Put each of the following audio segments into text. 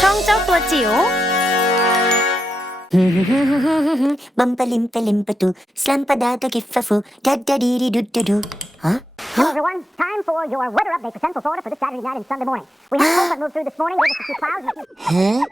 ช่องเจ้าตัวจิ๋วบัมปะลิมปะลิมปะตูสลัมปะดาตะกิฟฟะฟูดัดดาดีดีดุดดูดูฮะ Hello everyone, time for your weather update for Central Florida for this Saturday night and Sunday morning. We had ah! cold that moved through this morning with a few clouds and a few... Huh?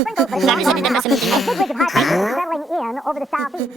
Sprinkles of rain a big ridge of high pressure settling in over the southeast.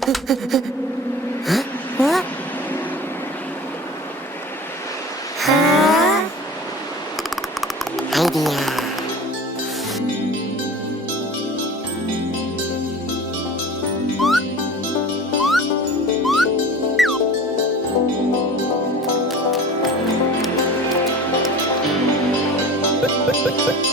Huh?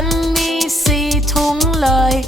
anh mi si thuận lợi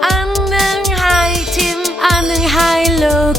anh nâng hai tim anh nâng hai lực.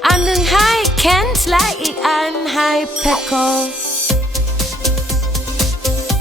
Anh nâng hai cans lại anh hai pickle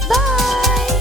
Bye.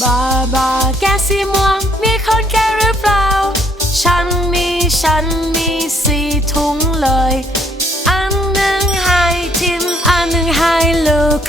Bà bà ca si moang ฉันมีสี่ถุงเลย อันหนึ่งให้ทิม อันหนึ่งให้ลูก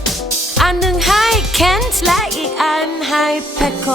อันหนึ่งให้เคนและอีกอันให้เพคโค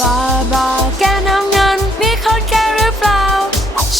บาบาแกนำเงินมีคนแกหรือเปล่า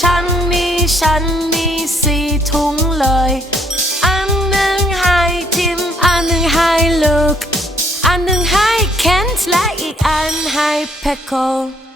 ฉันมีฉันมีสี่ถุงเลย Can't like I'm high pickle.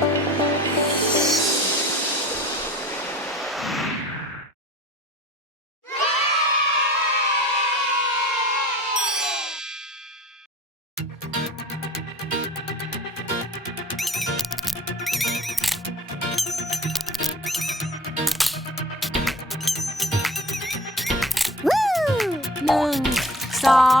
อง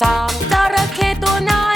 สามจระเข้ตัวน้อย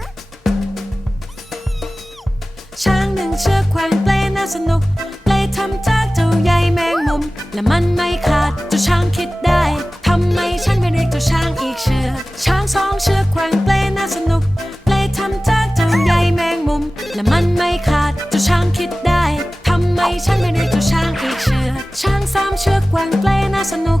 สนุก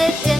that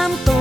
tanto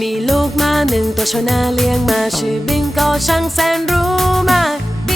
มีลูกมาหนึ่งตัวชนะเลี้ยงมาชื่อบิงโกช่างแสนรู้มาก B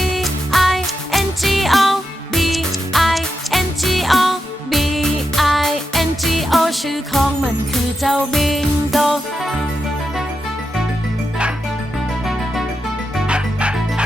I N G O B I N G O B I N G O ชื่อของมันคือเจ้าบิงโก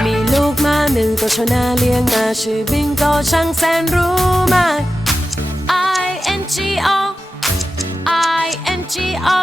มีลูกมาหนึ่งตัวชนะเลี้ยงมาชื่อบิงโกช่างแสนรู้มาก I N G O I N G O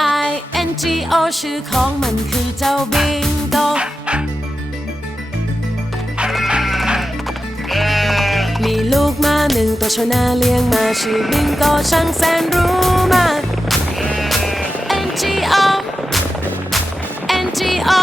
I N G O ชื่อของมันคือเจ้าบิงโก มีลูกมาหนึ่งตัวชนะเลี้ยงมาชื่อบิงโกช่างแสนรู้มาก N G O N G O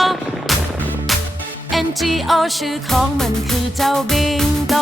N G O ชื่อของมันคือเจ้าบิงโก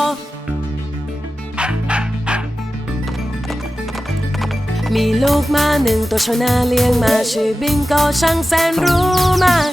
มีลูกมาหนึ่งตัวชนะเลี้ยงมาชื่อบิงโกช่างแสนรู้มาก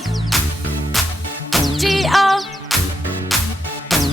G O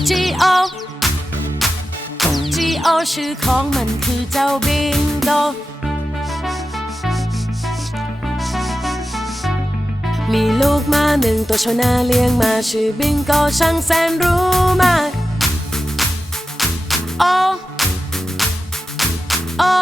G O G O ชื่อของมันคือเจ้าบิงโกมีลูกมาหนึ่งตัวชนะเลี้ยงมาชื่อบิงโกช่างแสนรู้มาก O O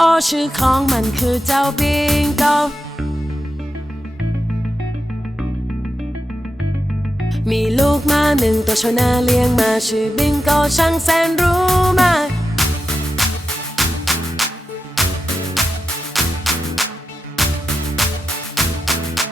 O ชื่อของมันคือเจ้าบิงโกมีลูกมาหนึ่งตัวชนะเลี้ยงมาชื่อบิงโกช่างแสนรู้มาก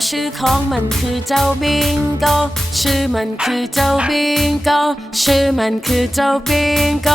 ชื่อของมันคือเจ้าบิงโก ชื่อมันคือเจ้าบิงโก ชื่อมันคือเจ้าบิงโก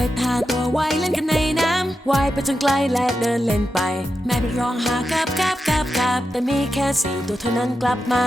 ลูกเป็ดหาตัวว่ายเล่นกันในน้ำว่ายไปจนไกลและเดินเล่นไป แม่ไปร้องหากับกับกับกับแต่มีแค่สี่ตัวเท่านั้นกลับมา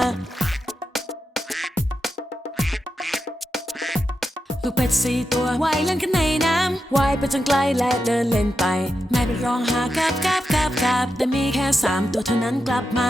ลูกเป็ดสี่ตัวว่ายเล่นกันในน้ำว่ายไปจนไกลและเดินเล่นไป แม่ไปร้องหากับกับกับกับแต่มีแค่สามตัวเท่านั้นกลับมา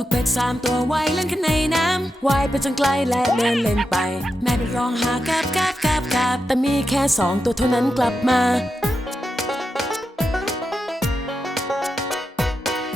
ลูกเป็ดสามตัวว่ายเล่นกันในน้ำว่ายไปจนไกลและเดินเล่นไป แม่ไปร้องหากับกับกับกับแต่มีแค่สองตัวเท่านั้นกลับมา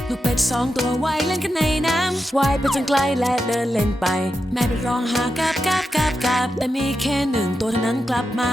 ลูกเป็ดสองตัวว่ายเล่นกันในน้ำว่ายไปจนไกลและเดินเล่นไป แม่ไปร้องหากับกับกับกับแต่มีแค่หนึ่งตัวเท่านั้นกลับมา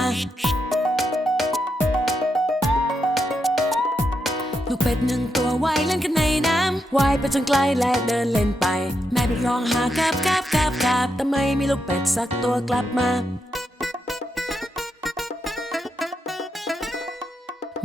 ลูกเป็ดหนึ่งตัวว่ายเล่นกันในน้ำว่ายไปจนไกลและเดินเล่นไป แม่ไปร้องหากับกับกับกับแต่ไม่มีลูกเป็ดสักตัวกลับมา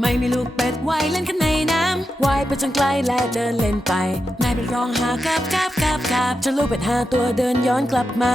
ไม่มีลูกเป็ดว่ายเล่นกันในน้ำว่ายไปจนไกลและเดินเล่นไป แม่ไปร้องหากับกับกับกับจนลูกเป็ดห้าตัวเดินย้อนกลับมา